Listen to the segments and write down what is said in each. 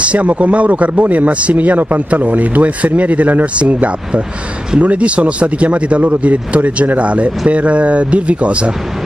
Siamo con Mauro Carboni e Massimiliano Pantaloni, due infermieri della Nursing Gap. Lunedì sono stati chiamati dal loro direttore generale per eh, dirvi cosa?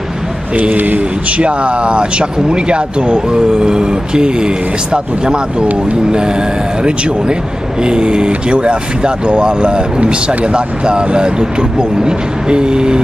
E ci ha, ci ha comunicato eh, che è stato chiamato in eh, regione e che ora è affidato al commissario ad acta, al dottor Bondi e,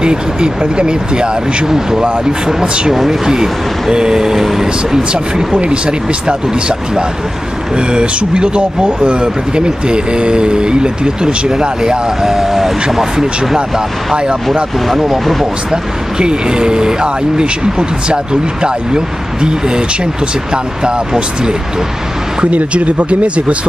e, e praticamente ha ricevuto l'informazione che eh, il San Filippo Neri sarebbe stato disattivato. Eh, subito dopo eh, praticamente eh, il direttore generale ha, eh, diciamo, a fine giornata ha elaborato una nuova proposta che eh, ha invece ipotizzato il taglio di 170 posti letto. Quindi nel giro di pochi mesi questo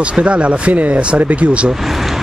ospedale alla fine sarebbe chiuso?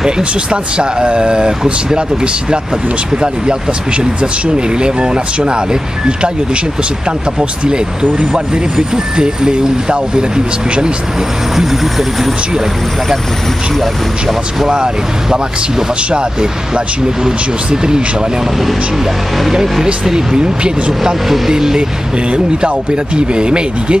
Eh, in sostanza, eh, considerato che si tratta di un ospedale di alta specializzazione e rilevo nazionale, il taglio dei 170 posti letto riguarderebbe tutte le unità operative specialistiche, quindi tutte le chirurgie, la, la cardiochirurgia, la chirurgia vascolare, la maxillofasciate, la cinecologia ostetricia, la neonatologia, praticamente resterebbe in piedi soltanto delle eh, unità operative mediche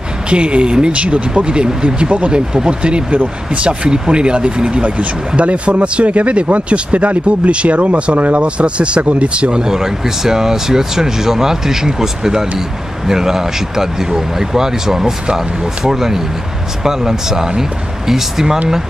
che nel giro di, tempi, di poco tempo tempo porterebbero il San Filippo Neri alla definitiva chiusura. Dalle informazioni che avete quanti ospedali pubblici a Roma sono nella vostra stessa condizione? Allora, in questa situazione ci sono altri 5 ospedali nella città di Roma, i quali sono Oftalmico, Forlanini, Spallanzani, Istiman,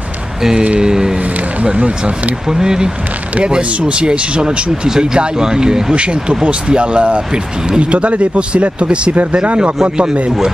e beh, noi San Filippo Neri e, e adesso si, è, si, sono aggiunti dei tagli anche... di 200 posti al Pertini il totale dei posti letto che si perderanno a quanto aumenta?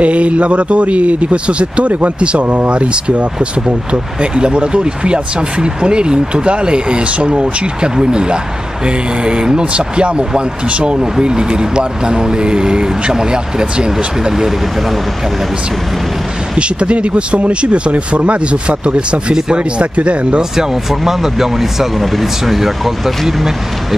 E i lavoratori di questo settore quanti sono a rischio a questo punto? Eh, I lavoratori qui al San Filippo Neri in totale eh, sono circa 2000. Eh, non sappiamo quanti sono quelli che riguardano le, diciamo, le altre aziende ospedaliere che verranno toccate da questi ordini. I cittadini di questo municipio sono informati sul fatto che il San Filippo Neri sta chiudendo? stiamo informando, abbiamo iniziato una petizione di raccolta firme e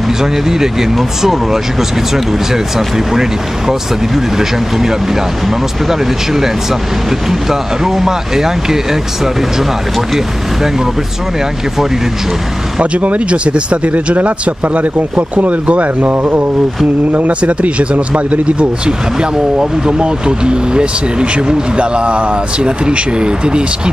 bisogna dire che non solo la circoscrizione dove risiede il San Filippo Neri costa di più di 300.000 abitanti, ma è un ospedale d'eccellenza per tutta Roma e anche extra regionale, poiché vengono persone anche fuori regione. Oggi pomeriggio siete stati in Regione Lazio a parlare con qualcuno del governo, una senatrice se non sbaglio dell'ITV? Sì, abbiamo avuto modo di essere ricevuti dalla senatrice Tedeschi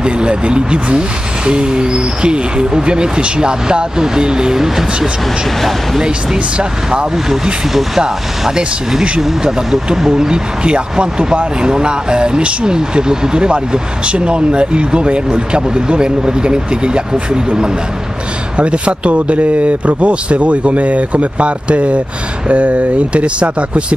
del, dell'IDV eh, che eh, ovviamente ci ha dato delle notizie sconcertanti. Lei stessa ha avuto difficoltà ad essere ricevuta dal dottor Bondi che a quanto pare non ha eh, nessun interlocutore valido se non il governo, il capo del governo praticamente che gli ha conferito il mandato. Avete fatto delle proposte voi come, come parte eh, interessata a questi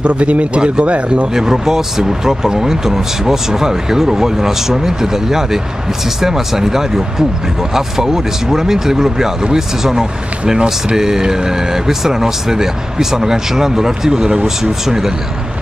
provvedimenti Guardi, del governo? Le proposte purtroppo al momento non si possono fare perché loro vogliono assolutamente tagliare il sistema sanitario pubblico a favore sicuramente di quello privato. Nostre, eh, questa è la nostra idea. Qui stanno cancellando l'articolo della Costituzione italiana.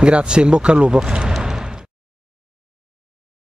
Grazie, in bocca al lupo.